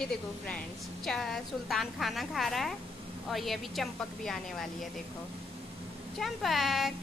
ये देखो फ्रेंड्स सुल्तान खाना खा रहा है और ये अभी चंपक भी आने वाली है, देखो। चंपक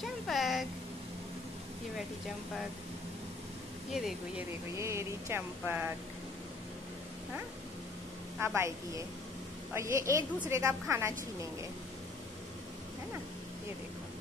चंपक, ये बैठी चंपक। ये देखो ये देखो, ये रही चंपक। हाँ? अब आएगी ये। और ये एक दूसरे का अब खाना छीनेंगे। है ना? ये देखो।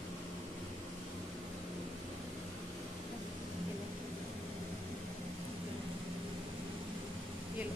ये लो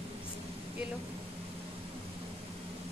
ये लो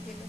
ये लो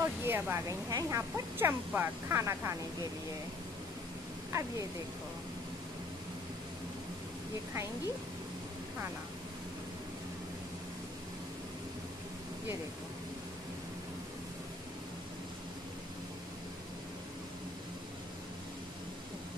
और ये अब आ गई हैं यहाँ पर चंपक खाना खाने के लिए. अब ये देखो. ये खाएँगी? खाना. ये देखो।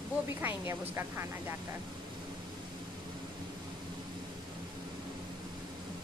वो भी खाएँगे अब उसका खाना जाकर।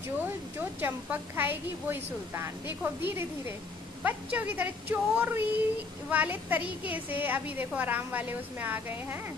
जो जो चंपक खाएगी वही सुल्तान। देखो धीरे धीरे। बच्चों की तरह चोरी वाले तरीके से अभी देखो आराम वाले उसमें आ गए हैं,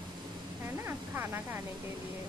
है ना, खाना खाने के लिए।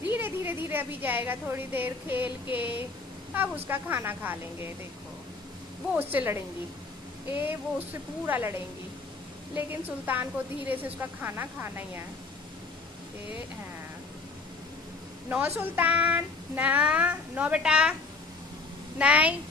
धीरे धीरे धीरे अभी जाएगा थोड़ी देर खेल के। अब उसका खाना खा लेंगे, देखो। वो उससे लड़ेंगी। ए, वो उससे पूरा लड़ेंगी। लेकिन सुल्तान को धीरे से उसका खाना खाना ही है। ए हाँ। नो सुल्तान, ना, नो बेटा। नहीं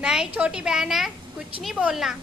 नहीं, छोटी बहन है, कुछ नहीं बोलना।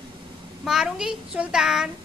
मारूँगी सुल्तान।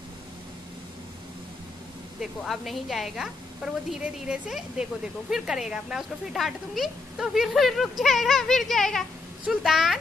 देखो, अब नहीं जाएगा। पर वो धीरे धीरे से, देखो देखो, फिर करेगा। मैं उसको फिर डांट दूँगी तो फिर फिर रुक जाएगा, फिर जाएगा। सुल्तान,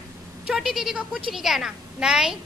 छोटी दीदी को कुछ नहीं कहना। नहीं।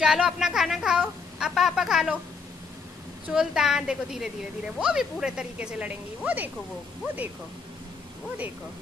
चलो, अपना खाना खाओ, अपा अपा खा लो। सुल्तान, देखो, धीरे धीरे धीरे, वो भी पूरे तरीके से लड़ेंगी। वो देखो, वो वो देखो वो देखो।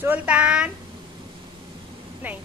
सुल्तान। नहीं।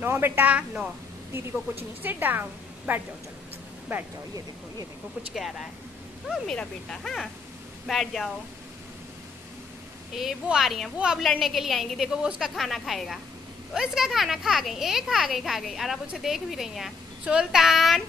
नो, बेटा, नो। दीदी को कुछ नहीं। सिट डाउन बैठ जाओ, चलो। बैठ जाओ, ये देखो ये देखो, कुछ कह रहा है। हाँ मेरा बेटा हाँ। बैठ जाओ। ए, वो आ रही हैं। वो अब लड़ने के लिए आएँगी। देखो, वो उसका खाना खाएगा। वो इसका खाना खा गई। एक खा गई खा गई। और अब उसे देख भी रही हैं। सुल्तान!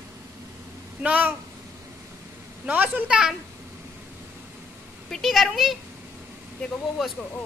नो। नो, सुल्तान! पिट्टी करूँगी? देखो, वो वो उसको, ओ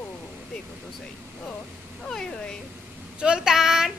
ओ, देखो तो सही। ओ, ओए ओए। सुल्तान!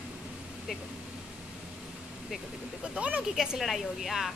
देखो। देखो देखो देखो, दोनों की कैसे लड़ाई होगी? आ।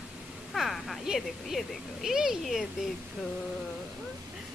हाँ हाँ ये देखो ये देखो ये ये देखो।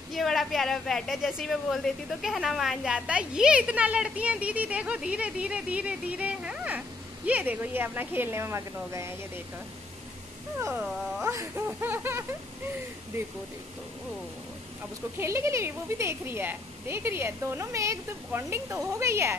ये बड़ा प्यारा बैट है, जैसे ही मैं बोल देती तो कहना मान जाता ये इतना लड़ती हैं, दीदी, देखो, धीरे धीरे धीरे धीरे हाँ। ये देखो, ये अपना खेलने में मग्न हो गए हैं, ये देखो। देखो देखो अब उसको खेलने के लिए वो भी देख रही है, देख रही है, दोनों में एक तो बॉन्डिंग तो हो गई है।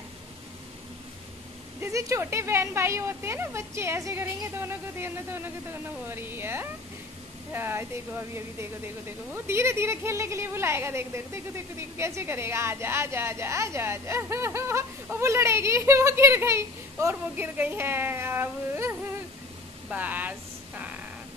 जैसे छोटे बहन भाई होते हैं ना, बच्चे ऐसे करेंगे, दोनों को दोनों दोनों को दोनों, हो रही है। हाँ देखो अभी अभी, देखो देखो देखो, वो धीरे धीरे खेलने के लिए बुलाएगा, देख, देखो देखो देखो देखो, कैसे करेगा आजा आजा आजा आजा आजा और वो लड़ेगी, वो गिर गई, और वो गिर गई है अब। बस हाँ।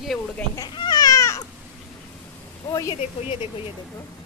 ये उड़ गई है। ओ, ये देखो ये देखो ये देखो।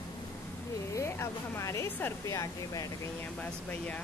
अब हमारे सर पे आके बैठ गई हैं। बस भैया,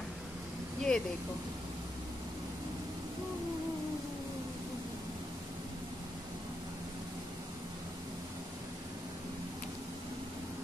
ये देखो।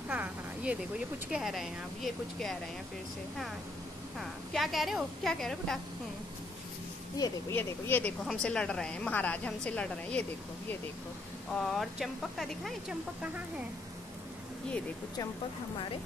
हाँ हाँ ये देखो, ये कुछ कह रहे हैं आप, ये कुछ कह रहे हैं फिर से। हाँ हाँ क्या कह रहे हो? क्या कह रहे हो बेटा? हम्म ये देखो ये देखो ये देखो, हमसे लड़ रहे हैं, महाराज हमसे लड़ रहे हैं, ये देखो ये देखो। और चंपक का दिखाएँ? चंपक कहाँ है? ये देखो, चंपक हमारे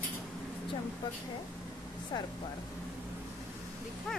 चंपक है सर पर। दिखा?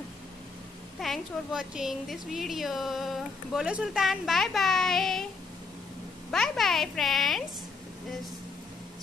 Thanks for watching this video बोलो Sultan bye bye bye bye friends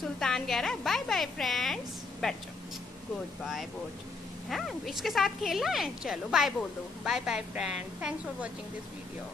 Sultan कह रहा है बाय बाय फ्रेंड्स बैठ जाओ गुड बाय गुड हाँ इसके साथ खेलना है? चलो बाय बोल दो. Bye bye friend thanks for watching this video